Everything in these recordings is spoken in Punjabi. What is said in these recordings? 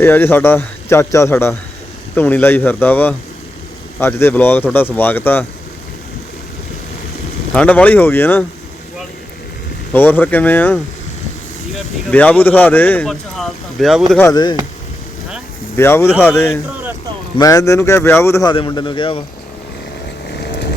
ਇਹ ਆ ਜੀ ਸਾਡਾ ਚਾਚਾ ਸਾਡਾ ਧੂਣੀ ਲਾਈ ਫਿਰਦਾ ਵਾ। ਅੱਜ ਦੇ ਵਲੌਗ ਤੁਹਾਡਾ ਸਵਾਗਤ ਆ। ਠੰਡ ਵਾਲੀ ਹੋ ਗਈ ਹੈ ਨਾ? ਹੋਰ ਫਿਰ ਕਿਵੇਂ ਆ? ਵਿਆਹ ਦਿਖਾ ਦੇ। ਵਿਆਹ ਦਿਖਾ ਦੇ। ਵਿਆਹ ਦਿਖਾ ਦੇ। ਮੈਂ ਤੈਨੂੰ ਕਿਹਾ ਵਿਆਹ ਦਿਖਾ ਦੇ ਮੁੰਡੇ ਨੂੰ ਕਿਹਾ ਵਾ।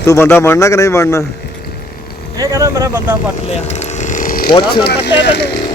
ਤੂੰ ਬੰਦਾ ਬਣਨਾ ਕਿ ਨਹੀਂ ਬਣਨਾ ਇਹ ਕਹਿੰਦਾ ਮੇਰਾ ਬੰਦਾ ਪੱਟ ਲਿਆ। ਪੁੱਛ।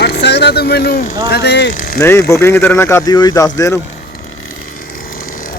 ਪੱਟ ਸਕਦਾ ਤੂੰ ਮੈਨੂੰ? ਕਦੇ? ਨਹੀਂ ਬੁਕਿੰਗ ਤੇਰੇ ਨਾਲ ਕਰਦੀ ਹੋਈ ਦੱਸ ਦੇ ਇਹਨੂੰ।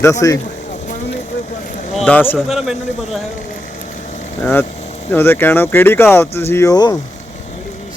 ਦੱਸੀ। ਦੱਸ। ਉਹ ਕਹਿੰਦਾ ਮੈਨੂੰ ਨਹੀਂ ਪਤਾ ਹੈ ਅਹ ਉਹਦੇ ਕਹਿਣਾ ਕਿਹੜੀ ਕਹਾਵਤ ਸੀ ਉਹ?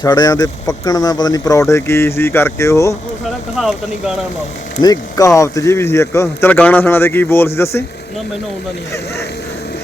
ਛੜਿਆਂ ਦੇ ਪੱਕਣ ਦਾ ਪਤਾ ਨਹੀਂ ਪਰੌਠੇ ਕੀ ਸੀ ਕਰਕੇ ਉਹ। ਉਹ ਸਾਰਾ ਕਹਾਵਤ ਨਹੀਂ ਗਾਣਾ ਨਹੀਂ ਕਹਾਵਤ ਜੀ ਵੀ ਸੀ ਇੱਕ। ਚਲ ਗਾਣਾ ਸੁਣਾ ਦੇ ਕੀ ਬੋਲ ਸੀ ਦੱਸੀ। ਨਾ ਮੈਨੂੰ ਆਉਂਦਾ ਨਹੀਂ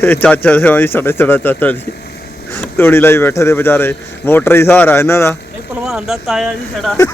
ਇਹ ਚਾਚਾ ਜੀ ਸਾਡੇ ਛੜਾ ਚਾਚਾ ਜੀ। ਤੂੜੀ ਲਾਈ ਬੈਠੇ ਦੇ ਵਿਚਾਰੇ। ਮੋਟਰ ਹੀ ਸਹਾਰਾ ਇਹਨਾਂ ਦਾ। ਇਹ ਭਲਵਾਨ ਦਾ ਤਾਇਆ ਜੀ ਛੜਾ ਇਹ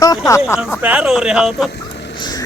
ਇੰਸਪਾਇਰ ਹੋ ਰਿਹਾ ਉਹ ਤੋਂ।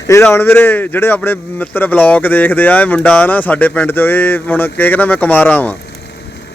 ਇਹਦਾ ਹੁਣ ਵੀਰੇ ਜਿਹੜੇ ਆਪਣੇ ਮਿੱਤਰ ਬਲੌਗ ਦੇਖਦੇ ਆ ਇਹ ਮੁੰਡਾ ਨਾ ਸਾਡੇ ਪਿੰਡ ਚੋਂ ਇਹ ਹੁਣ ਕੀ ਕਹਿੰਦਾ ਮੈਂ ਕੁਮਾਰਾ ਵਾਂ।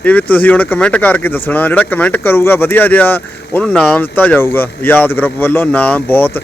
ਇਹ ਵੀ ਤੁਸੀਂ ਹੁਣ ਕਮੈਂਟ ਕਰਕੇ ਦੱਸਣਾ ਜਿਹੜਾ ਕਮੈਂਟ ਕਰੂਗਾ ਵਧੀਆ ਜਿਹਾ ਉਹਨੂੰ ਨਾਮ ਦਿੱਤਾ ਜਾਊਗਾ। ਯਾਦ ਗਰੁੱਪ ਵੱਲੋਂ ਨਾਮ ਬਹੁਤ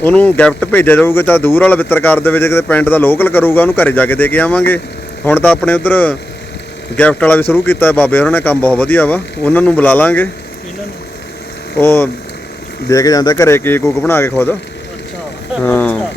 ਉਹਨੂੰ ਗਿਫਟ ਭੇਜਿਆ ਜਾਊਗਾ ਤਾਂ ਦੂਰ ਵਾਲਾ ਮਿੱਤਰਕਾਰ ਦੇ ਵਿੱਚ ਕਿਤੇ ਪਿੰਡ ਦਾ ਲੋਕਲ ਕਰੂਗਾ ਉਹਨੂੰ ਘਰੇ ਜਾ ਕੇ ਦੇ ਕੇ ਆਵਾਂਗੇ। ਹੁਣ ਤਾਂ ਆਪਣੇ ਉਧਰ ਗਿਫਟ ਵਾਲਾ ਵੀ ਸ਼ੁਰੂ ਕੀਤਾ ਬਾਬੇ ਹੋਰਾਂ ਨੇ ਕੰਮ ਬਹੁਤ ਵਧੀਆ ਵਾ ਉਹਨਾਂ ਨੂੰ ਬੁਲਾ ਲਾਂਗੇ। ਉਹ ਦੇ ਕੇ ਜਾਂਦਾ ਘਰੇ ਕੇਕ ਕੂਕ ਬਣਾ ਕੇ ਖੁਦ। ਹਾਂ।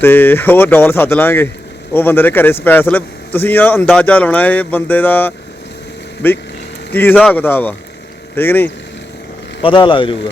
ਤੇ ਉਹ ਡੋਲ ਸੱਦ ਲਾਂਗੇ। ਉਹ ਬੰਦੇ ਦੇ ਘਰੇ ਸਪੈਸ਼ਲ ਤੁਸੀਂ ਇਹ ਅੰਦਾਜ਼ਾ ਲਾਉਣਾ ਇਹ ਬੰਦੇ ਦਾ ਵੀ ਕੀ ਹਿਸਾਬ ਕਿਤਾਬ ਆ। ਠੀਕ ਨਹੀਂ? ਪਤਾ ਲੱਗ ਜਾਊਗਾ।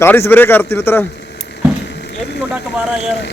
ਕਾਹਦੀ ਸਵੇਰੇ ਕਰਤੀ ਮਿੱਤਰ। ਇਹ ਵੀ ਮੁੰਡਾ ਕੁਮਾਰਾ ਯਾਰ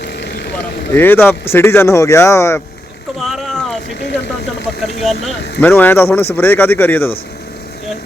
ਇਹ ਮੁੰਡਾ। ਤਾਂ ਸਿਟੀਜ਼ਨ ਹੋ ਗਿਆ। ਕੁਮਾਰਾ ਸਿਟੀ ਜੰਦਾ ਚੱਲ ਬੱਕਰੀ ਗੱਲ। ਮੈਨੂੰ ਐਂ ਦੱਸ ਹੁਣ ਸਪਰੇਅ ਕਾਦੀ ਕਰੀਏ ਤਾਂ ਦੱਸ।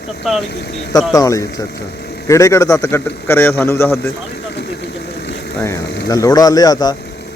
ਤੱਤਾਂ ਵਾਲੀ ਕੀਤੀ। ਤੱਤਾਂ ਵਾਲੀ ਅੱਛਾ ਅੱਛਾ। ਕਿਹੜੇ ਕਿਹੜੇ ਤੱਤ ਕੱਢ- ਕਰੇ ਆ ਸਾਨੂੰ ਵੀ ਦੱਸ ਦੇ। ਜਾਂਦੇ ਐਂ ਲੋੜਾ ਲਿਆ ਤਾ।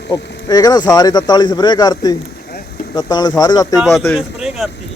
ਉਹ ਇਹ ਕਹਿੰਦਾ ਸਾਰੇ ਤੱਤਾਂ ਵਾਲੀ ਸਪਰੇਅ ਕਰਤੀ। ਤੱਤਾਂ ਵਾਲੇ ਸਾਰੇ ਤੱਤੇ ਹੀ ਪਾਤੇ। ਸਪਰੇਅ ਕਰਤੀ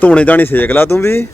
ਧੂਣੇ ਦਾਣੀ ਸੇਕ ਲਾ ਤੂੰ ਵੀ।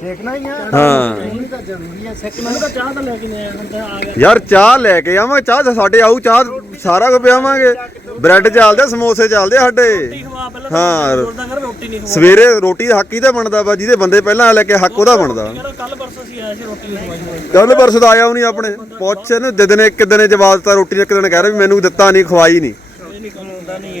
ਸੇਕਣਾ ਹੀ ਆ। ਹਾਂ। ਇਹ ਤਾਂ ਜ਼ਰੂਰੀ ਆ ਸੇਕ ਮੈਨੂੰ ਤਾਂ ਚਾਹ ਤਾਂ ਲੈ ਕੇ ਨਹੀਂ ਆਇਆ ਹੁਣ ਤਾਂ ਆ ਗਿਆ। ਯਾਰ ਚਾਹ ਲੈ ਕੇ ਆਵਾਂ ਚਾਹ ਤਾਂ ਸਾਡੇ ਆਊ ਚਾਹ ਸਾਰਾ ਕੁਝ ਪਿਆਵਾਂਗੇ। ਬ੍ਰੈਡ ਚੱਲਦੇ ਸਮੋਸੇ ਚੱਲਦੇ ਸਾਡੇ। ਰੋਟੀ ਖਵਾ ਪਹਿਲਾਂ ਹਾਂ। ਬੋਲਦਾ ਕਰ ਰੋਟੀ ਨਹੀਂ ਖਵਾ ਸਵੇਰੇ ਰੋਟੀ ਦਾ ਹੱਕ ਹੀ ਤਾਂ ਬਣਦਾ ਵਾ ਜਿਹਦੇ ਬੰਦੇ ਪਹਿਲਾਂ ਲੈ ਕੇ ਹੱਕ ਉਹਦਾ ਬਣਦਾ। ਕੱਲ ਪਰਸੋਂ ਸੀ ਆਇਆ ਸੀ ਰੋਟੀ ਨਹੀਂ ਖਵਾਈ ਹੋਈ। ਕੱਲ ਪਰਸੋਂ ਦਾ ਆਇਆ ਉਹ ਨਹੀਂ ਆਪਣੇ। ਪੁੱਛ ਦੇ ਦਿਨੇ ਇੱਕ ਦਿਨੇ ਜਵਾਬ ਦਿੱਤਾ ਰੋਟੀ ਇੱਕ ਦਿਨ ਕਹਿ ਰਿਹਾ ਵੀ ਮੈਨੂੰ ਦਿੱਤਾ ਨਹੀਂ ਖਵਾਈ ਨਹੀਂ। ਇਹ ਨਹੀਂ ਖਵਾਉਂਦਾ ਨਹੀਂ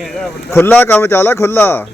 ਹੈਗਾ ਬੰਦਾ। ਖੁੱਲਾ ਕੰਮ ਚੱਲਾ ਖੁੱਲਾ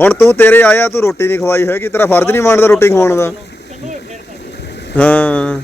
ਹੁਣ ਤੂੰ ਤੇਰੇ ਆਇਆ ਤੂੰ ਰੋਟੀ ਨਹੀਂ ਖਵਾਈ ਹੈਗੀ ਤੇਰਾ ਫਰਜ਼ ਨਹੀਂ ਬਣਦਾ ਰੋਟੀ ਖਵਾਉਣ ਦਾ। ਹਾਂ।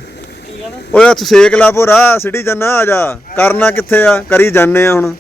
ਨਾ ਓਏ ਤੂੰ ਸੇਕ ਲਾ ਭੋਰਾ ਸਿਟੀ ਜੰਨਾ ਆ ਜਾ। ਕਰਨਾ ਕਿੱਥੇ ਆ? ਕਰੀ ਜਾਂਦੇ ਆ ਹੁਣ।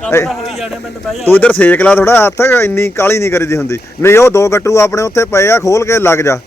ਕੰਮ ਤਾਂ ਹੋਈ ਜਾਣੇ ਮੈਨੂੰ ਬਹਿ ਜਾ। ਤੂੰ ਇਧਰ ਸੇਕ ਲਾ ਥੋੜਾ ਹੱਥ ਇੰਨੀ ਕਾਲੀ ਨਹੀਂ ਕਰੀਦੀ ਹੁੰਦੀ। ਨਹੀਂ ਉਹ ਦੋ ਗੱਟੂ ਆਪਣੇ ਉੱਥੇ ਪਏ ਆ ਖੋਲ ਕੇ ਲੱਗ ਜਾ।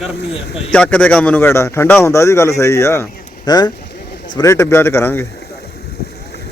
ਗਰਮੀ ਆ ਭਾਈ। ਚੱਕ ਦੇ ਕੰਮ ਨੂੰ ਕਿਹੜਾ ਠੰਡਾ ਹੁੰਦਾ ਇਹਦੀ ਗੱਲ ਸਹੀ ਆ। ਹੈ? ਸਪਰੇ ਟਿੱਬਿਆਂ 'ਚ ਕਰਾਂਗੇ।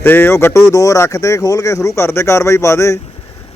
ਤੇ ਉਹ ਗੱਟੂ ਦੋ ਰੱਖ ਤੇ ਖੋਲ ਕੇ ਸ਼ੁਰੂ ਕਰ ਦੇ ਕਾਰਵਾਈ ਪਾ ਦੇ।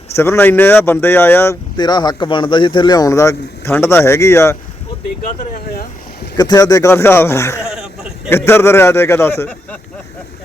ਸਿਮਰਨ ਇੰਨੇ ਆ ਬੰਦੇ ਆਇਆ ਤੇਰਾ ਹੱਕ ਬਣਦਾ ਸੀ ਇੱਥੇ ਲਿਆਉਣ ਦਾ ਠੰਡ ਤਾਂ ਹੈਗੀ ਆ। ਉਹ ਦੇਗਾ ਧਰਿਆ ਹੋਇਆ। ਕਿੱਥੇ ਆ ਦੇਗਾ ਦਿਖਾ ਕਿੱਧਰ ਦਰਿਆ ਦੇਗਾ ਦੱਸ?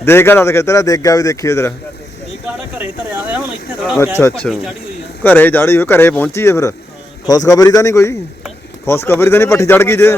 ਦੇਗਾ ਦੱਸ ਆ ਦੇਗਾ ਵੀ ਦੇਖੀਏ ਤੇਰਾ। ਦੇਗਾ ਦਾ ਘਰੇ ਧਰਿਆ ਹੋਇਆ ਹੁਣ ਇੱਥੇ ਥੋੜਾ ਅੱਛਾ ਅੱਛਾ। ਚਾੜੀ ਘਰੇ ਜਾੜੀ ਹੋਈ ਘਰੇ ਪਹੁੰਚੀ ਏ ਫਿਰ। ਖੁਸ਼ਖਬਰੀ ਤਾਂ ਨਹੀਂ ਕੋਈ? ਖੁਸ਼ਖਬਰੀ ਤਾਂ ਨਹੀਂ ਪੱਠੀ ਚੜ ਗਈ ਜੇ।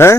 ਹੈ?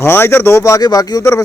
ਹਾਂ ਇਧਰ ਦੋ ਪਾ ਕੇ ਬਾਕੀ ਉਧਰ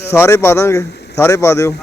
ਸਾਰੇ ਪਾ ਦਾਂਗੇ ਸਾਰੇ ਪਾ ਦਿਓ।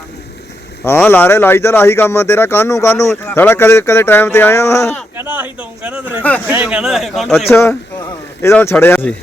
ਹਾਂ ਲਾਰੇ ਲਾਈ ਚੱਲ ਆਹੀ ਕੰਮ ਆ ਤੇਰਾ ਕਾਨੂੰ ਕਾਨੂੰ ਸਾਲਾ ਕਦੇ ਕਦੇ ਟਾਈਮ ਤੇ ਆਇਆ ਵਾ। ਕਹਿੰਦਾ ਆਹੀ ਦਊਂ ਕਹਿੰਦਾ ਤੇਰੇ ਮੈਂ ਕਹਿੰਦਾ ਅੱਛਾ। ਇਹਦਾ ਛੜਿਆ ਸੀ।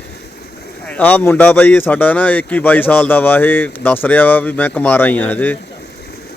ਆ ਮੁੰਡਾ ਬਾਈ ਇਹ ਸਾਡਾ ਨਾ 21 22 ਸਾਲ ਦਾ ਵਾ ਇਹ ਦੱਸ ਰਿਹਾ ਵਾ ਵੀ ਮੈਂ ਕੁਮਾਰਾ ਹੀ ਆ ਹਜੇ।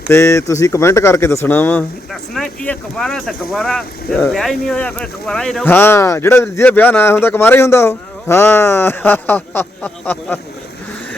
ਤੇ ਤੁਸੀਂ ਕਮੈਂਟ ਕਰਕੇ ਦੱਸਣਾ ਵਾ। ਦੱਸਣਾ ਕੀ ਹੈ ਕੁਮਾਰਾ ਤਾਂ ਕੁਮਾਰਾ ਵਿਆਹ ਹੀ ਨਹੀਂ ਹੋਇਆ ਫਿਰ ਕੁਮਾਰਾ ਹੀ ਰਹੂ। ਹਾਂ ਜਿਹੜਾ ਜੇ ਵਿਆਹ ਨਾ ਹੁੰਦਾ ਕੁਮਾਰਾ ਹੀ ਹੁੰਦਾ ਉਹ। ਹਾਂ।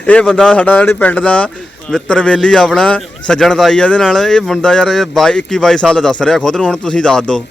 ਇਹ ਬੰਦਾ ਸਾਡਾ ਜਿਹੜੇ ਪਿੰਡ ਦਾ ਮਿੱਤਰ ਵੇਲੀ ਆਪਣਾ ਸੱਜਣ ਤਾਈ ਆ ਇਹਦੇ ਨਾਲ ਇਹ ਮੁੰਡਾ ਯਾਰ ਇਹ 22 21 22 ਸਾਲ ਦਾ ਦੱਸ ਰਿਹਾ ਖੁਦ ਨੂੰ ਹੁਣ ਤੁਸੀਂ ਦੱਸ ਦਿਓ।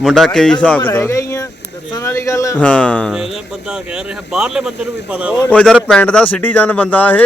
ਮੁੰਡਾ ਕੀ ਹਿਸਾਬ ਕਿਤਾਬ। ਦੱਸਣ ਵਾਲੀ ਗੱਲ। ਹਾਂ। ਇਹ ਬੰਦਾ ਕਹਿ ਰਿਹਾ ਬਾਹਰਲੇ ਬੰਦੇ ਨੂੰ ਵੀ ਪਤਾ ਵਾ। ਉਹ ਯਾਰ ਪਿੰਡ ਦਾ ਸਿਟੀਜ਼ਨ ਬੰਦਾ ਇਹ।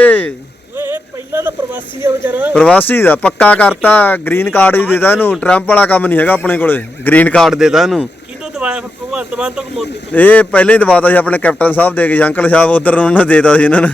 ਓਏ ਇਹ ਪਹਿਲਾਂ ਤਾਂ ਪ੍ਰਵਾਸੀ ਆ ਵਿਚਾਰਾ। ਪ੍ਰਵਾਸੀ ਦਾ ਪੱਕਾ ਕਰਤਾ ਗ੍ਰੀਨ ਕਾਰਡ ਵੀ ਦੇਤਾ ਇਹਨੂੰ। ਟਰੰਪ ਵਾਲਾ ਕੰਮ ਨਹੀਂ ਹੈਗਾ ਆਪਣੇ ਕੋਲੇ। ਗ੍ਰੀਨ ਕਾਰਡ ਦੇਤਾ ਇਹਨੂੰ। ਕਿਦੋਂ ਦਵਾਇਆ ਫਿਰ? ਭਗਵੰਤ ਮਾਨ ਤੋਂ ਕਿ ਮੋਦੀ ਤੋਂ? ਇਹ ਪਹਿਲਾਂ ਹੀ ਦਵਾਤਾ ਸੀ ਆਪਣੇ ਕੈਪਟਨ ਸਾਹਿਬ ਦੇ ਕੇ ਅੰਕਲ ਸਾਹਿਬ ਉਧਰ ਉਹਨਾਂ ਨੇ ਦੇਤਾ ਸੀ ਇਹਨਾਂ ਨੇ।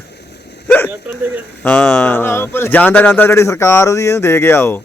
ਕੈਪਟਨ ਦੇ ਗਿਆ ਹਾਂ। ਜਾਂਦਾ ਜਾਂਦਾ ਜਿਹੜੀ ਸਰਕਾਰ ਉਹਦੀ ਇਹਨੂੰ ਦੇ ਗਿਆ ਉਹ।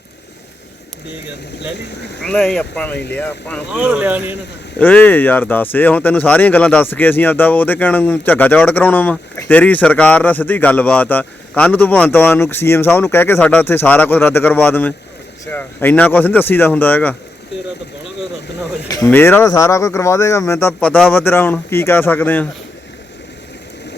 ਦੇ ਗਿਆ ਲੈ ਲਈ ਨਹੀਂ ਆਪਾਂ ਨਹੀਂ ਲਿਆ ਆਪਾਂ ਨੂੰ ਉਹ ਲਿਆ ਨਹੀਂ ਇਹਨਾਂ ਦਾ ਏ ਯਾਰ ਦੱਸ ਇਹ ਹੁਣ ਤੈਨੂੰ ਸਾਰੀਆਂ ਗੱਲਾਂ ਦੱਸ ਕੇ ਅਸੀਂ ਆਪਦਾ ਉਹਦੇ ਕਹਿਣ ਨੂੰ ਝੱਗਾ ਚੌੜ ਕਰਾਉਣਾ ਵਾ। ਤੇਰੀ ਸਰਕਾਰ ਦਾ ਸਿੱਧੀ ਗੱਲਬਾਤ ਆ। ਕੱਲ ਨੂੰ ਤੂੰ ਭਗਵੰਤ ਮਾਨ ਨੂੰ ਸੀਐਮ ਸਾਹਿਬ ਨੂੰ ਕਹਿ ਕੇ ਸਾਡਾ ਉੱਥੇ ਸਾਰਾ ਕੁਝ ਰੱਦ ਕਰਵਾ ਦੇਵੇਂ। ਅੱਛਾ। ਇੰਨਾ ਕੁਝ ਨਹੀਂ ਦੱਸੀਦਾ ਹੁੰਦਾ ਹੈਗਾ। ਤੇਰਾ ਤਾਂ ਬੜਾ ਕੋਈ ਰੱਦ ਨਾ ਹੋ ਜਾਏ। ਮੇਰਾ ਤਾਂ ਸਾਰਾ ਕੁਝ ਕਰਵਾ ਦੇਗਾ ਮੈਂ ਤਾਂ ਪਤਾ ਵਾ ਤੇਰਾ ਹੁਣ ਕੀ ਕਹਿ ਸਕਦੇ ਆ।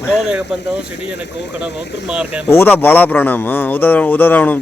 ਉਹ ਦੇਖ ਬੰਦਾ ਉਹ ਸਿਟੀ ਜਨੇ ਕੋ ਖੜਾ ਵਾ ਉਧਰ ਮਾਰ ਗਿਆ। ਉਹ ਤਾਂ ਬਾਲਾ ਪੁਰਾਣਾ ਵਾ ਉਹਦਾ ਉਹਦਾ ਤਾਂ ਹੁਣ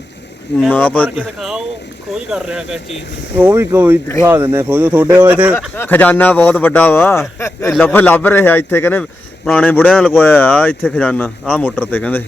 ਮ, ਆਪਾਂ ਮਾਰ ਕੇ ਦਿਖਾਓ ਖੋਜ ਕਰ ਰਿਹਾ ਕਿਸ ਚੀਜ਼ ਦੀ। ਉਹ ਵੀ ਕੋਈ ਦਿਖਾ ਦਿੰਦੇ ਫੋਟੋ ਤੁਹਾਡੇ ਉਹ ਇੱਥੇ ਖਜ਼ਾਨਾ ਬਹੁਤ ਵੱਡਾ ਵਾ। ਇਹ ਲੱਭ ਲੱਭ ਰਿਹਾ ਇੱਥੇ ਕਹਿੰਦੇ ਪੁਰਾਣੇ ਬੁੜਿਆਂ ਨੇ ਲਕੋਇਆ ਆ ਇੱਥੇ ਖਜ਼ਾਨਾ ਆ ਮੋਟਰ ਤੇ ਕਹਿੰਦੇ।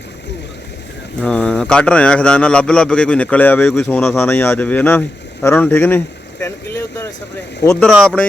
ਹਾਂ ਕੱਢ ਰਹੇ ਆ ਖਜ਼ਾਨਾ ਲੱਭ ਲੱਭ ਕੇ ਕੋਈ ਨਿਕਲ ਆਵੇ ਕੋਈ ਸੋਨਾ ਸਾਨਾ ਹੀ ਆ ਜਾਵੇ ਨਾ? ਅਰੁਣ ਠੀਕ ਨਹੀਂ ਤਿੰਨ ਕਿੱਲੇ ਉਧਰ ਸਪਰੇ ਉਧਰ ਆਪਣੇ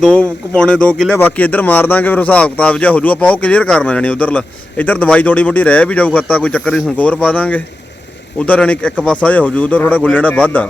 ਦੋ ਪੌਣੇ 2 ਕਿੱਲੇ ਬਾਕੀ ਇੱਧਰ ਮਾਰ ਦਾਂਗੇ ਫਿਰ ਹਿਸਾਬ ਕਿਤਾਬ ਜਿਹਾ ਹੋ ਜੂ ਆਪਾਂ ਉਹ ਕਲੀਅਰ ਕਰਨਾ ਜਾਣੀ ਉਧਰਲਾ। ਇੱਧਰ ਦਵਾਈ ਥੋੜੀ ਮੋਟੀ ਰਹਿ ਵੀ ਜਾਊ ਖੱਤਾ ਕੋਈ ਚੱਕਰ ਨਹੀਂ ਸੰਕੋਰ ਪਾ ਦਾਂਗੇ। ਉਧਰ ਜਾਣੀ ਇੱਕ ਪਾਸਾ ਜਿਹਾ ਹੋ ਜੂ ਉਧਰ ਥੋੜਾ ਗੁੱਲੇ ਦਾ ਵੱਧ ਆ।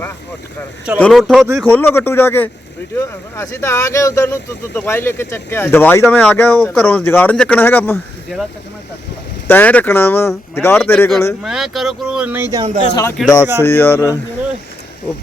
ਚਲੋ ਉੱਠੋ ਤੁਸੀਂ ਖੋਲੋ ਗੱਟੂ ਜਾ ਕੇ। ਵੀਡੀਓ ਅਸੀਂ ਤਾਂ ਆ ਗਏ ਉਧਰ ਨੂੰ ਤੂੰ ਤੂੰ ਦਵਾਈ ਲੈ ਕੇ ਚੱਕ ਕੇ ਆ ਜਾ ਦਵਾਈ ਤਾਂ ਮੈਂ ਆ ਗਿਆ ਉਹ ਘਰੋਂ ਜਗਾੜ ਨਹੀਂ ਚੱਕਣਾ ਹੈਗਾ ਆਪਾਂ। ਜਿਹੜਾ ਚੱਕਣਾ ਚੱਕ ਤੈਂ ਚੱਕਣਾ ਵਾ ਜਗਾੜ ਤੇਰੇ ਕੋਲ। ਮੈਂ ਕਰੋ ਕਰੋ ਨਹੀਂ ਕਿਹੜੇ ਦੱਸ ਯਾਰ। ਉਹ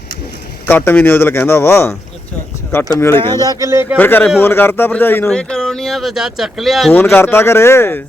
ਕੱਟ ਵੀ ਨਿਊਜ਼ਲ ਕਹਿੰਦਾ ਵਾ। ਅੱਛਾ ਅੱਛਾ। ਕੱਟ ਜਾ ਕਹਿੰਦਾ। ਕੇ ਲੈ ਕੇ ਫਿਰ ਘਰੇ ਫੋਨ ਕਰਤਾ ਭਰਜਾਈ ਨੂੰ। ਇਹ ਕਰਾਉਣੀ ਆ ਤਾਂ ਜਾ ਚੱਕ ਲਿਆ। ਫੋਨ ਕਰਤਾ ਘਰੇ।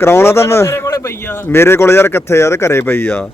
ਕਰਾਉਣਾ ਤਾਂ ਮੈਂ ਤੇਰੇ ਕੋਲੇ ਪਈ ਆ। ਮੇਰੇ ਕੋਲ ਯਾਰ ਕਿੱਥੇ ਆ? ਤੇ ਘਰੇ ਪਈ ਆ।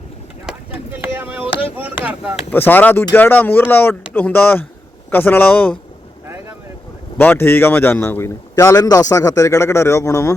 ਚੱਕ ਲਿਆ ਮੈਂ ਉਦੋਂ ਹੀ ਫੋਨ ਕਰਤਾ ਪਰ ਸਾਰਾ ਦੂਜਾ ਜਿਹੜਾ ਮੂਹਰਲਾ ਉਹ ਹੁੰਦਾ ਕਸਣ ਵਾਲਾ ਉਹ। ਮੇਰੇ ਕੋਲ। ਬਾ ਠੀਕ ਆ ਮੈਂ ਜਾਣਾ ਕੋਈ ਨਹੀਂ। ਚੱਲ ਇਹਨੂੰ ਦੱਸਾਂ ਖੱਤੇ 'ਚ ਕਿਹੜਾ ਕਿਹੜਾ ਰਿਓ ਪਾਉਣਾ ਵਾ ਆ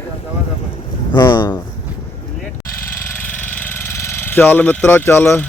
ਜਾ ਦਵਾ ਦਵਾ ਹਾਂ। ਚੱਲ ਮਿੱਤਰਾ ਚੱਲ।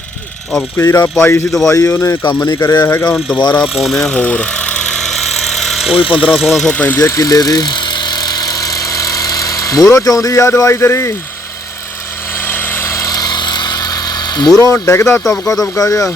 ਅਬ ਕੀਰਾ ਪਾਈ ਸੀ ਦਵਾਈ ਉਹਨੇ ਕੰਮ ਨਹੀਂ ਕਰਿਆ ਹੈਗਾ ਹੁਣ ਦੁਬਾਰਾ ਪਾਉਨੇ ਆ ਹੋਰ। ਉਹ ਵੀ 15 1600 ਪੈਂਦੀ ਆ ਕਿੱਲੇ ਦੀ। ਮੂਰੋਂ ਚਾਉਂਦੀ ਆ ਦਵਾਈ ਤੇਰੀ। ਮੂਰੋਂ ਡਿੱਗਦਾ ਤਬਕਾ ਤਬਕਾ ਜਿਹਾ।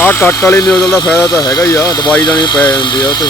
ਆ ਕੱਟ ਵਾਲੀ ਨਿਊਜ਼ਲ ਦਾ ਫਾਇਦਾ ਤਾਂ ਹੈਗਾ ਹੀ ਆ, ਦਵਾਈ ਲੈਣੀ ਪੈ ਜਾਂਦੀ ਆ ਉਹ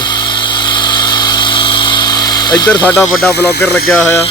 ਇੱਧਰ ਸਾਡਾ ਵੱਡਾ ਬਲੌਗਰ ਲੱਗਿਆ ਹੋਇਆ।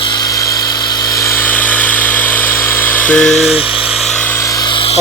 ਤੇ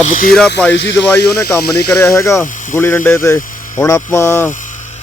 ਅਬਕੀਰਾ ਪਾਈ ਸੀ ਦਵਾਈ, ਉਹਨੇ ਕੰਮ ਨਹੀਂ ਕਰਿਆ ਹੈਗਾ ਗੁਲੀ ਡੰਡੇ ਤੇ। ਹੁਣ ਆਪਾਂ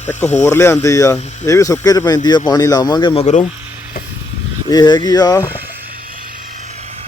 ਇੱਕ ਹੋਰ ਲਿਆਂਦੀ ਆ। ਇਹ ਵੀ ਸੁੱਕੇ 'ਚ ਪੈਂਦੀ ਆ, ਪਾਣੀ ਲਾਵਾਂਗੇ ਮਗਰੋਂ। ਇਹ ਹੈਗੀ ਆ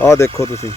ਆ ਦੇਖੋ ਤੁਸੀਂ।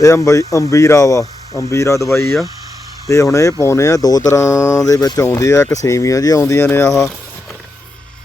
ਇਹ ਅੰਬੀ ਅੰਬੀਰਾ ਵਾ, ਅੰਬੀਰਾ ਦਵਾਈ ਆ। ਤੇ ਹੁਣ ਇਹ ਪਾਉਨੇ ਆ, ਦੋ ਤਰ੍ਹਾਂ ਦੇ ਵਿੱਚ ਆਉਂਦੀ ਆ। ਇੱਕ ਸੇਮੀਆਂ ਜੀ ਆਉਂਦੀਆਂ ਨੇ ਆਹ।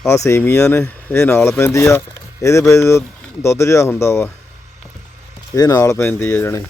ਆ ਸੇਮੀਆਂ ਨੇ, ਇਹ ਨਾਲ ਪੈਂਦੀ ਆ। ਇਹਦੇ ਵਿੱਚ ਦੁੱਧ ਜਿਹਾ ਹੁੰਦਾ ਵਾ। ਇਹ ਨਾਲ ਪੈਂਦੀ ਆ ਜਣੇ।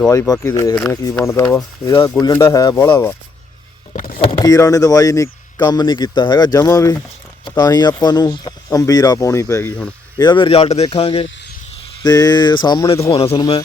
ਦਵਾਈ ਬਾਕੀ ਦੇਖਦੇ ਆ ਕੀ ਬਣਦਾ ਵਾ। ਇਹਦਾ ਗੁੱਲੰਡਾ ਹੈ ਬਾਹਲਾ ਵਾ। ਅਬਕੀਰਾ ਨੇ ਦਵਾਈ ਨਹੀਂ, ਕੰਮ ਨਹੀਂ ਕੀਤਾ ਹੈਗਾ, ਜਮਾ ਵੀ। ਤਾਂ ਹੀ ਆਪਾਂ ਨੂੰ ਅੰਬੀਰਾ ਪਾਉਣੀ ਪੈ ਗਈ ਹੁਣ। ਇਹਦਾ ਵੀ ਰਿਜ਼ਲਟ ਦੇਖਾਂਗੇ। ਤੇ ਸਾਹਮਣੇ ਦਿਖਾਉਣਾ ਤੁਹਾਨੂੰ ਮੈਂ।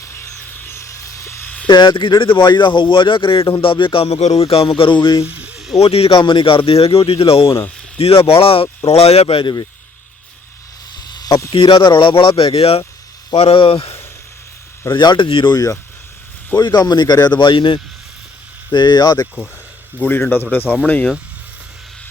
ਐਤਕੀ ਜਿਹੜੀ ਦਵਾਈ ਦਾ ਹੋਊਗਾ ਜਾਂ ਕ੍ਰੇਟ ਹੁੰਦਾ ਵੀ ਇਹ ਕੰਮ ਕਰੂਗੀ ਕੰਮ ਕਰੂਗੀ, ਉਹ ਚੀਜ਼ ਕੰਮ ਨਹੀਂ ਕਰਦੀ ਹੈਗੀ, ਉਹ ਚੀਜ਼ ਲਾਓ ਨਾ। ਜਿਹਦਾ ਬਾਹਲਾ ਰੌਲਾ ਜਿਹਾ ਪੈ ਜਾਵੇ। ਅਪਕੀਰਾ ਦਾ ਰੌਲਾ ਬਾਹਲਾ ਪੈ ਗਿਆ, ਪਰ ਰਿਜ਼ਲਟ ਜ਼ੀਰੋ ਹੀ ਆ। ਕੋਈ ਕੰਮ ਨਹੀਂ ਕਰਿਆ ਦਵਾਈ ਨੇ। ਤੇ ਆਹ ਦੇਖੋ, ਗੁਲੀ ਡੰਡਾ ਤੁਹਾਡੇ ਸਾਹਮਣੇ ਹੀ ਆ।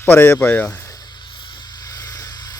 ਭਰੇ ਪਏ ਆ।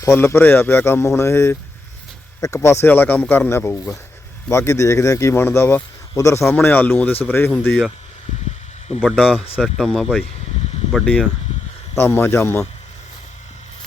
ਫੁੱਲ ਭਰਿਆ ਪਿਆ ਕੰਮ ਹੁਣ ਇਹ। ਇੱਕ ਪਾਸੇ ਵਾਲਾ ਕੰਮ ਕਰਨਾ ਪਊਗਾ। ਬਾਕੀ ਦੇਖਦੇ ਆ ਕੀ ਬਣਦਾ ਵਾ। ਉਧਰ ਸਾਹਮਣੇ ਆਲੂਆਂ ਦੇ ਸਪਰੇਅ ਹੁੰਦੀ ਆ। ਵੱਡਾ ਸਿਸਟਮ ਆ ਭਾਈ। ਵੱਡੀਆਂ ਤਾਮਾਂ ਜਾਮਾਂ।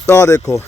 ਤਾਂ ਦੇਖੋ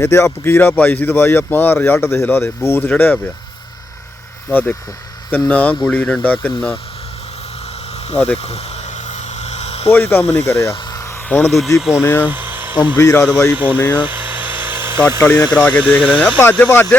ਇਹ ਤੇ ਅਪਕੀਰਾ ਪਾਈ ਸੀ ਦਵਾਈ। ਆਪਾਂ ਰਿਜ਼ਲਟ ਦੇਖ ਲਾ ਦੇ। ਬੂਥ ਚੜਿਆ ਪਿਆ। ਆ ਦੇਖੋ। ਕਿੰਨਾ ਗੁਲੀ ਡੰਡਾ, ਕਿੰਨਾ। ਆ ਦੇਖੋ। ਕੋਈ ਕੰਮ ਨਹੀਂ ਕਰਿਆ। ਹੁਣ ਦੂਜੀ ਪਾਉਨੇ ਆ, ਅੰਬੀਰਾ ਦਵਾਈ ਪਾਉਨੇ ਆ। ਕੱਟ ਵਾਲੀ ਨੇ ਕਰਾ ਕੇ ਦੇਖ ਲੈਣੇ ਆ। ਭੱਜ ਭੱਜ।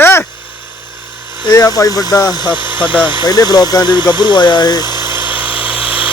ਇਹ ਆ ਭਾਈ ਵੱਡਾ ਸਾਡਾ ਪਹਿਲੇ ਬਲੌਕਾਂ 'ਚ ਵੀ ਗੱਭਰੂ ਆਇਆ ਇਹ।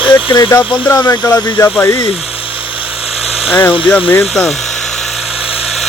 ਇਹ ਕੈਨੇਡਾ 15 ਮਿੰਟ ਵਾਲਾ ਵੀਜ਼ਾ ਭਾਈ। ਐ ਹੁੰਦੀਆਂ ਮਿਹਨਤਾਂ।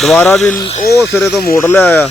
ਦੁਬਾਰਾ ਵੀ ਉਹ ਸਿਰੇ ਤੋਂ ਮੋੜ ਲਿਆ ਆ।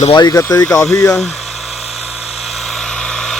ਦਵਾਈ ਖੱਤੇ ਦੀ ਕਾਫੀ ਆ।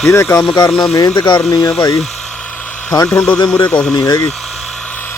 ਜਿਹਨੇ ਕੰਮ ਕਰਨਾ, ਮਿਹਨਤ ਕਰਨੀ ਆ ਭਾਈ। ਠੰਡ ਠੁੰਡੋ ਦੇ ਮੂਰੇ ਕੁਛ ਨਹੀਂ ਹੈਗੀ।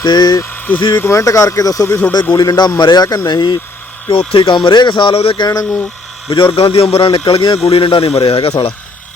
ਤੇ ਤੁਸੀਂ ਵੀ ਕਮੈਂਟ ਕਰਕੇ ਦੱਸੋ ਵੀ ਤੁਹਾਡੇ ਗੋਲੀ ਡੰਡਾ ਮਰਿਆ ਕਿ ਨਹੀਂ? ਕਿ ਉੱਥੇ ਹੀ ਕੰਮ, ਹਰੇਕ ਸਾਲ ਉਹਦੇ ਕਹਿਣ ਨੂੰ ਬਜ਼ੁਰਗਾਂ ਦੀਆਂ ਉਮਰਾਂ ਨਿਕਲ ਗਈਆਂ, ਗੋਲੀ ਡੰਡਾ ਨਹੀਂ ਮਰਿਆ ਹੈਗਾ ਸਾਲਾ।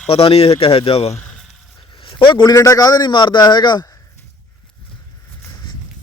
ਪਤਾ ਨਹੀਂ ਇਹ ਕਿਹੋ ਜਿਹਾ ਵਾ। ਓਏ, ਗੋਲੀ ਡੰਡਾ ਕਾਹਦੇ ਨਹੀਂ ਮਾਰਦਾ ਹੈਗਾ?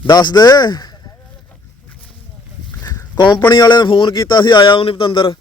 ਦੱਸ ਦੇ। ਕੰਪਨੀ ਵਾਲਿਆਂ ਨੇ ਫੋਨ ਕੀਤਾ ਸੀ, ਆਇਆ ਉਹ ਨਹੀਂ ਪਤੰਦਰ।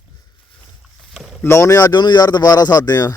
ਲਾਉਨੇ ਅੱਜ ਉਹਨੂੰ ਯਾਰ, ਦੁਬਾਰਾ ਸਾਦੇ ਆ।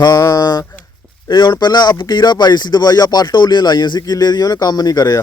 ਹਾਂ। ਇਹ ਹੁਣ ਪਹਿਲਾਂ ਅਪਕੀਰਾ ਪਾਈ ਸੀ ਦਵਾਈ ਆ ਪੱਟ ਲਾਈਆਂ ਸੀ, ਕਿੱਲੇ ਦੀਆਂ, ਉਹਨੇ ਕੰਮ ਨਹੀਂ ਕਰਿਆ।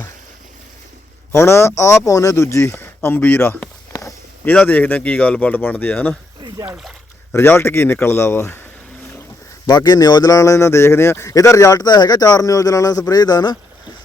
ਹੁਣ ਆ ਪਾਉਨੇ ਦੂਜੀ, ਅੰਬੀਰਾ। ਇਹਦਾ ਦੇਖਦੇ ਆ ਕੀ ਗੱਲਬਾਤ ਬਣਦੀ ਆ, ਹਨਾ? ਰਿਜ਼ਲਟ ਕੀ ਨਿਕਲਦਾ ਵਾ। ਬਾਕੀ ਨਿਊਜ਼ੀਲੈਂਡ ਵਾਲੇ ਨਾਲ ਦੇਖਦੇ ਆ ਇਹਦਾ ਰਿਜ਼ਲਟ ਤਾਂ ਹੈਗਾ, ਚਾਰ ਨਿਊਜ਼ੀਲੈਂਡ ਵਾਲਾ ਸਪਰੇਅ ਦਾ ਨਾ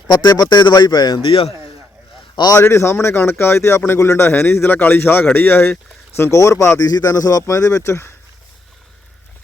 ਪੱਤੇ ਪੱਤੇ ਦਵਾਈ ਪੈ ਜਾਂਦੀ ਆ। ਆ ਜਿਹੜੀ ਸਾਹਮਣੇ ਕਣਕ ਆ, ਇਹ ਤੇ ਆਪਣੇ ਕੋਲ ਲੰਡਾ ਹੈ ਨਹੀਂ ਸੀ, ਜਿਹੜਾ ਕਾਲੀ ਸ਼ਾਹ ਖੜੀ ਆ ਇਹ। ਸੰਕੋਰ ਪਾਤੀ ਸੀ 300 ਆਪਾਂ ਇਹਦੇ ਵਿੱਚ।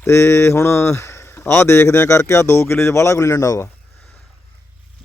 ਤੇ ਹੁਣ ਆਹ ਦੇਖਦੇ ਆ ਕਰਕੇ ਆ 2 ਕਿਲੇ ਚ ਵਾਲਾ ਗੁੱਲੀ ਲੰਡਾ ਵਾ।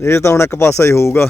ਇਹ ਤਾਂ ਹੁਣ ਇੱਕ ਪਾਸਾ ਹੀ ਹੋਊਗਾ।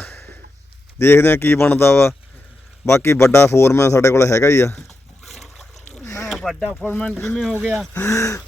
ਦੇਖਦੇ ਆ ਕੀ ਬਣਦਾ ਵਾ। ਬਾਕੀ ਵੱਡਾ ਫੋਰਮੈਨ ਸਾਡੇ ਕੋਲ ਹੈਗਾ ਹੀ ਆ। ਮੈਂ ਵੱਡਾ ਫੋਰਮੈਨ ਕਿਵੇਂ ਹੋ ਗਿਆ?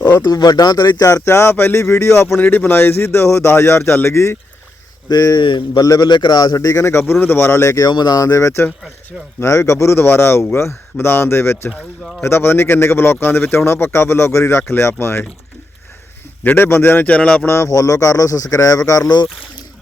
ਉਹ ਤੂੰ ਵੱਡਾ ਤੇਰੀ ਚਰਚਾ ਪਹਿਲੀ ਵੀਡੀਓ ਆਪਣੀ ਜਿਹੜੀ ਬਣਾਈ ਸੀ ਉਹ 10000 ਚੱਲ ਗਈ। ਤੇ ਬੱਲੇ ਬੱਲੇ ਕਰਾ ਛੱਡੀ ਕਹਿੰਦੇ ਗੱਭਰੂ ਨੂੰ ਦੁਬਾਰਾ ਲੈ ਕੇ ਆਓ ਮੈਦਾਨ ਦੇ ਵਿੱਚ। ਅੱਛਾ। ਮੈਂ ਵੀ ਗੱਭਰੂ ਦੁਬਾਰਾ ਆਊਗਾ ਮੈਦਾਨ ਦੇ ਵਿੱਚ। ਇਹ ਤਾਂ ਪਤਾ ਨਹੀਂ ਕਿੰਨੇ ਕੁ ਬਲੌਕਾਂ ਦੇ ਵਿੱਚ ਆਉਣਾ ਪੱਕਾ ਬਲੌਗਰ ਹੀ ਰੱਖ ਲਿਆ ਆਪਾਂ ਇਹ। ਜਿਹੜੇ ਬੰਦਿਆਂ ਨੇ ਚੈਨਲ ਆਪਣਾ ਫੋਲੋ ਕਰ ਲਓ ਸਬਸਕ੍ਰਾਈਬ ਕਰ ਲਓ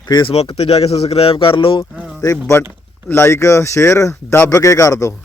ਫੇਸਬੁੱਕ ਤੇ ਜਾ ਕੇ ਸਬਸਕ੍ਰਾਈਬ ਕਰ ਲਓ ਤੇ ਲਾਈਕ ਸ਼ੇਅਰ ਦੱਬ ਕੇ ਕਰ ਦਿਓ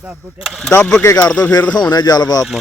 ਦੱਬ ਕੇ ਕਰ। ਦਿਓ ਫਿਰ ਦਿਖਾਉਣਾ ਜਲਵਾ ਆਪਾਂ।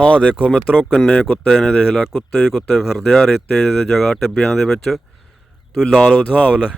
ਆਹ ਦੇਖੋ ਮਿੱਤਰੋ ਕਿੰਨੇ ਕੁੱਤੇ ਨੇ ਦੇਖ ਲੈ ਕੁੱਤੇ ਹੀ ਕੁੱਤੇ ਫਿਰਦੇ ਆ ਰੇਤੇ ਦੇ ਜਗ੍ਹਾ ਟਿੱਬਿਆਂ ਦੇ ਵਿੱਚ। ਤੂੰ ਲਾ ਲਓ ਹਿਸਾਬ ਲੈ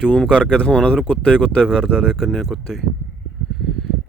ਜ਼ੂਮ ਕਰਕੇ ਦਿਖਾਉਣਾ ਤੁਹਾਨੂੰ ਕੁੱਤੇ ਹੀ ਕੁੱਤੇ ਫਿਰਦੇ ਨੇ ਕਿੰਨੇ ਕੁੱਤੇ।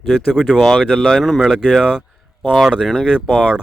ਜੇ ਇੱਥੇ ਕੋਈ ਜਵਾਗ ਜੱਲਾ ਇਹਨਾਂ ਨੂੰ ਮਿਲ ਗਿਆ ਪਾੜ ਦੇਣਗੇ ਪਾੜ।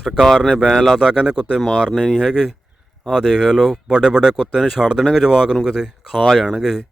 ਸਰਕਾਰ ਨੇ ਬੈਨ ਲਾਤਾ, ਕਹਿੰਦੇ ਕੁੱਤੇ ਮਾਰਨੇ ਨਹੀਂ ਹੈਗੇ। ਆਹ ਦੇਖ ਲਓ ਵੱਡੇ ਵੱਡੇ ਕੁੱਤੇ ਨੇ ਛੱਡ ਦੇਣਗੇ ਜਵਾਕ ਨੂੰ ਕਿਤੇ, ਖਾ ਜਾਣਗੇ ਇਹ।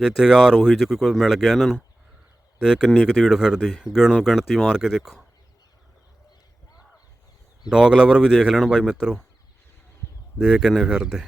ਜੇ ਇੱਥੇ ਆ ਰੋਹੀ ਚ ਕੋਈ ਕੋਈ ਮਿਲ ਗਿਆ ਇਹਨਾਂ ਨੂੰ, ਤੇ ਕਿੰਨੀ ਕੁ ਤੀੜ ਫਿਰਦੀ, ਗਿਣੋ ਗਿਣਤੀ ਮਾਰ ਕੇ ਦੇਖੋ। ਡੌਗ ਲਵਰ ਵੀ ਦੇਖ ਲੈਣ ਬਾਈ ਮਿੱਤਰੋ ਦੇ ਕਿੰਨੇ ਫਿਰਦੇ।